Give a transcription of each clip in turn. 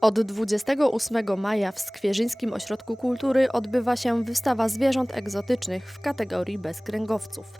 Od 28 maja w Skwierzyńskim Ośrodku Kultury odbywa się wystawa zwierząt egzotycznych w kategorii bezkręgowców,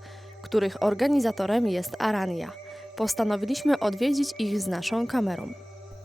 których organizatorem jest Arania. Postanowiliśmy odwiedzić ich z naszą kamerą.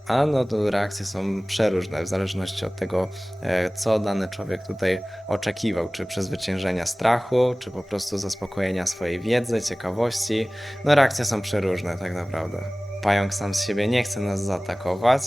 A no to reakcje są przeróżne w zależności od tego, e, co dany człowiek tutaj oczekiwał, czy przezwyciężenia strachu, czy po prostu zaspokojenia swojej wiedzy, ciekawości. No reakcje są przeróżne tak naprawdę. Pająk sam z siebie nie chce nas zaatakować.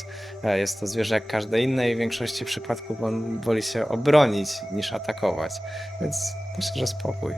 E, Jest to zwierzę jak każde inne i w większości przypadków on woli się obronić niż atakować. Więc myślę, że spokój.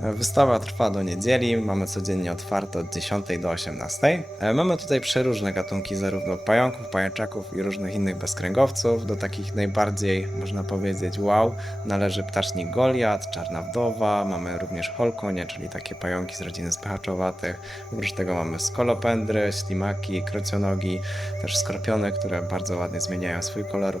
Wystawa trwa do niedzieli, mamy codziennie otwarte od 10 do 18. E, Mamy tutaj przeróżne gatunki zarówno pająków, pajęczaków i różnych innych bezkręgowców. Do takich najbardziej, można powiedzieć, wow, należy ptacznik Goliat, czarna wdowa, mamy również holkonie, czyli takie pająki z rodziny spychaczowatych. Oprócz tego mamy skolopendry, ślimaki, krocionogi, też skorpiony, które bardzo ładnie zmieniają swój kolor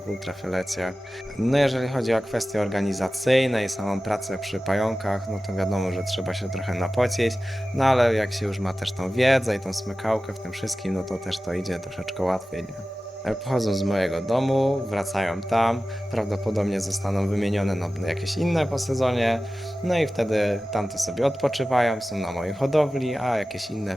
w ultrafiolecie. No jeżeli chodzi o kwestie organizacyjne i samą pracę przy pająkach, no to wiadomo, że trzeba się trochę napocić, no ale jak się już ma też tą wiedzę i tą smykałkę w tym wszystkim, no to też to idzie troszeczkę łatwiej, nie? E, Pochodzą z mojego domu, wracają tam, prawdopodobnie zostaną wymienione na jakieś inne po sezonie, no i wtedy tamte sobie odpoczywają, są na mojej hodowli, a jakieś inne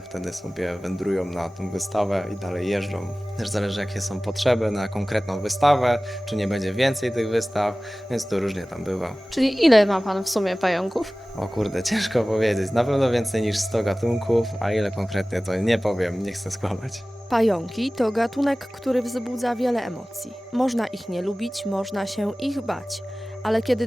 wtedy sobie wędrują na tą wystawę i dalej jeżdżą. Też zależy jakie są potrzeby na konkretną wystawę, czy nie będzie więcej tych wystaw, więc to różnie tam bywa. Czyli ile ma Pan w sumie pająków? O kurde, ciężko powiedzieć. Na pewno więcej niż 100 gatunków, a ile konkretnie to nie powiem, nie chcę skłamać. Pająki to gatunek, który wzbudza wiele emocji. Można ich nie lubić, można się ich bać, ale kiedy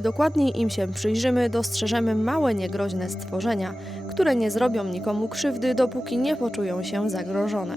dokładniej im się przyjrzymy, dostrzeżemy małe, niegroźne stworzenia, które nie zrobią nikomu krzywdy, dopóki nie poczują się zagrożone.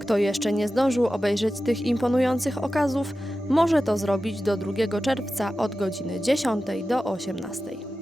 Kto jeszcze nie zdążył obejrzeć tych imponujących okazów, może to zrobić do 2 czerwca od godziny 10 do 18.